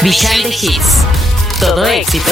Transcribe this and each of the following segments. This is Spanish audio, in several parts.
Behind the Hits. Todo éxito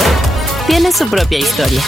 tiene su propia historia.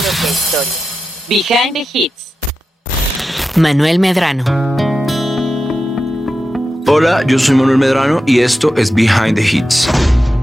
Behind the Hits. Manuel Medrano. Hola, yo soy Manuel Medrano y esto es Behind the Hits.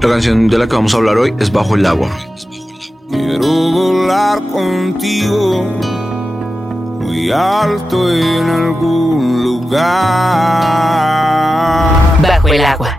La canción de la que vamos a hablar hoy es Bajo el agua. Quiero volar contigo muy alto en algún lugar. Bajo el agua.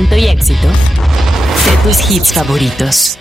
Nacimiento y éxito de tus hits favoritos.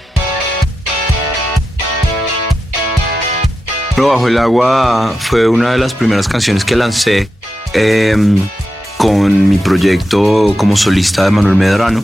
Bajo el agua fue una de las primeras canciones que lancé em, con mi proyecto como solista de Manuel Medrano.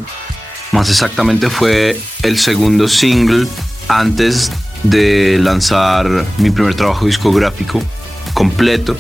Más exactamente fue el segundo single antes de lanzar mi primer trabajo discográfico completo.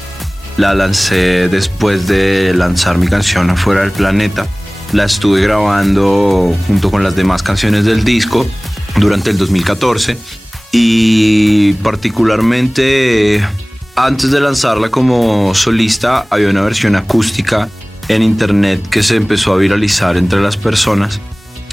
La lancé después de lanzar mi canción Afuera del Planeta. La estuve grabando junto con las demás canciones del disco durante el 2014 y particularmente antes de lanzarla como solista había una versión acústica en internet que se empezó a viralizar entre las personas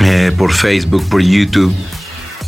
eh, por Facebook, por YouTube.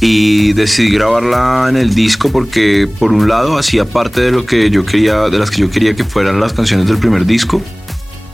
Y decidí grabarla en el disco porque por un lado hacía parte de lo que yo quería, de las que yo quería que fueran las canciones del primer disco.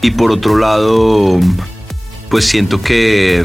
Y por otro lado, pues siento que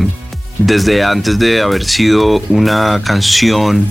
desde antes de haber sido una canción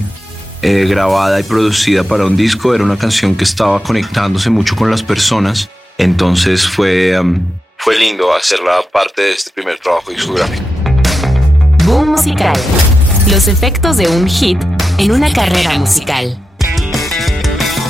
eh, grabada y producida para un disco, era una canción que estaba conectándose mucho con las personas. Entonces fue, um, fue lindo hacerla parte de este primer trabajo discográfico. Boom musical. Los efectos de un hit en una carrera musical.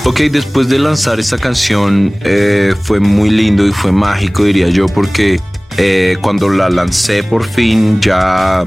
Ok, después de lanzar esta canción eh, fue muy lindo y fue mágico, diría yo, porque eh, cuando la lancé por fin, ya,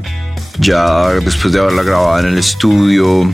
ya después de haberla grabado en el estudio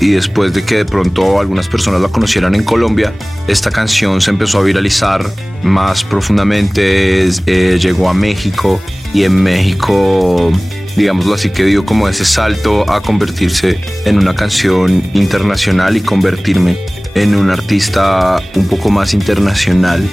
y después de que de pronto algunas personas la conocieran en Colombia, esta canción se empezó a viralizar más profundamente, eh, llegó a México y en México digámoslo así, que dio como ese salto a convertirse en una canción internacional y convertirme en un artista un poco más internacional,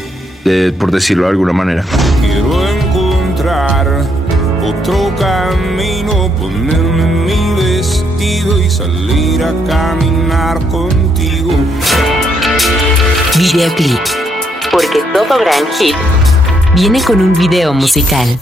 por decirlo de alguna manera. Encontrar otro camino, ponerme mi vestido y salir a caminar contigo. Videoclip. Porque todo gran hit viene con un video musical.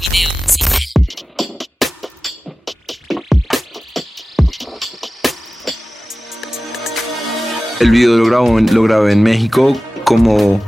El video lo, lo grabé en México como,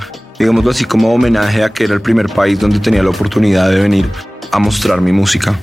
digámoslo así, como homenaje a que era el primer país donde tenía la oportunidad de venir a mostrar mi música.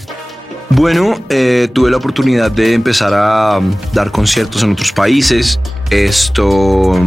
Bueno, eh, tuve la oportunidad de empezar a dar conciertos en otros países. Esto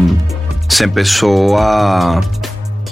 se empezó a,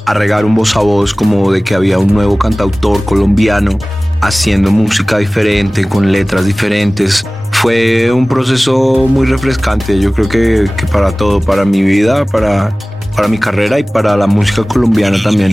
a regar un voz a voz como de que había un nuevo cantautor colombiano haciendo música diferente, con letras diferentes, fue un proceso muy refrescante, yo creo que, que, para todo, para mi vida, para, para mi carrera y para la música colombiana también.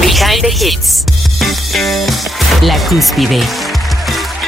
Behind the Hits. La cúspide.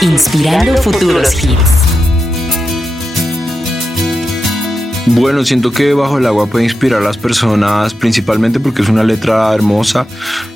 Inspirando futuros hits. Bueno, siento que Bajo el agua puede inspirar a las personas principalmente porque es una letra hermosa,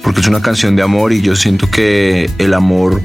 porque es una canción de amor y yo siento que el amor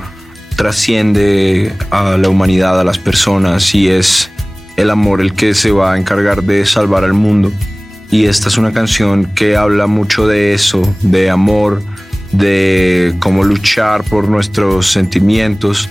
trasciende a la humanidad, a las personas y es el amor el que se va a encargar de salvar al mundo. Y esta es una canción que habla mucho de eso, de amor, de cómo luchar por nuestros sentimientos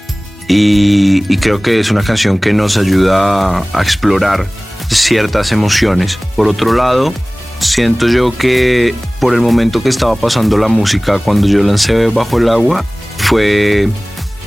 y, creo que es una canción que nos ayuda a explorar ciertas emociones. Por otro lado, siento yo que por el momento que estaba pasando la música cuando yo lancé Bajo el Agua, fue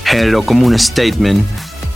generó como un statement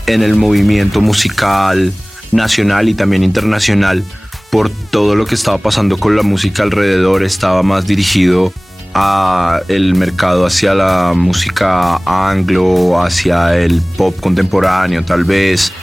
en el movimiento musical nacional y también internacional por todo lo que estaba pasando con la música alrededor, estaba más dirigido a el mercado hacia la música anglo, hacia el pop contemporáneo tal vez,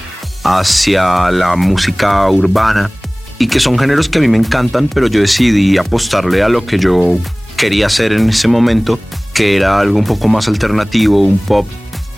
hacia la música urbana y que son géneros que a mí me encantan, pero yo decidí apostarle a lo que yo quería hacer en ese momento, que era algo un poco más alternativo, un pop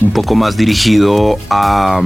un poco más dirigido a,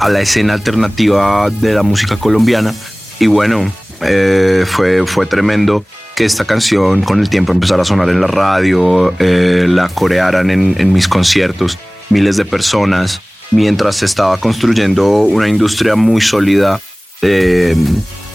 a la escena alternativa de la música colombiana. Y bueno, eh, fue, fue tremendo que esta canción con el tiempo empezara a sonar en la radio, eh, la corearan en, en mis conciertos, miles de personas, mientras se estaba construyendo una industria muy sólida, eh,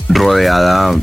rodeada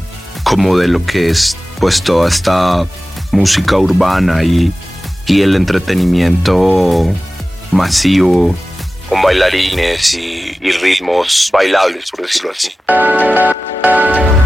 como de lo que es pues toda esta música urbana y, y el entretenimiento masivo con bailarines y, y ritmos bailables, por decirlo así.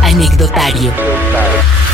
Anecdotario.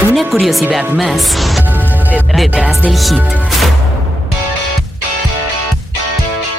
Una curiosidad más detrás del hit.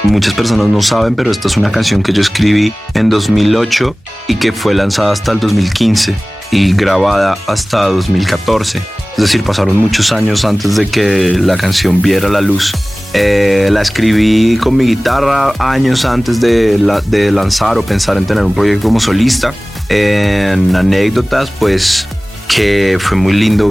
Muchas personas no saben, pero esta es una canción que yo escribí en 2008 y que fue lanzada hasta el 2015 y grabada hasta 2014. Es decir, pasaron muchos años antes de que la canción viera la luz. Eh, la escribí con mi guitarra años antes de, la- de lanzar o pensar en tener un proyecto como solista. En anécdotas, pues que fue muy lindo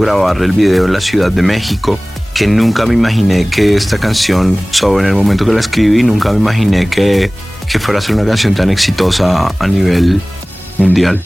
grabar el video en la Ciudad de México, que nunca me imaginé que esta canción, sobre en el momento que la escribí, nunca me imaginé que, que fuera a ser una canción tan exitosa a nivel mundial.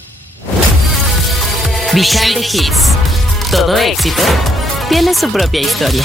Behind the. Todo éxito tiene su propia historia.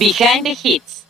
Behind the Hits.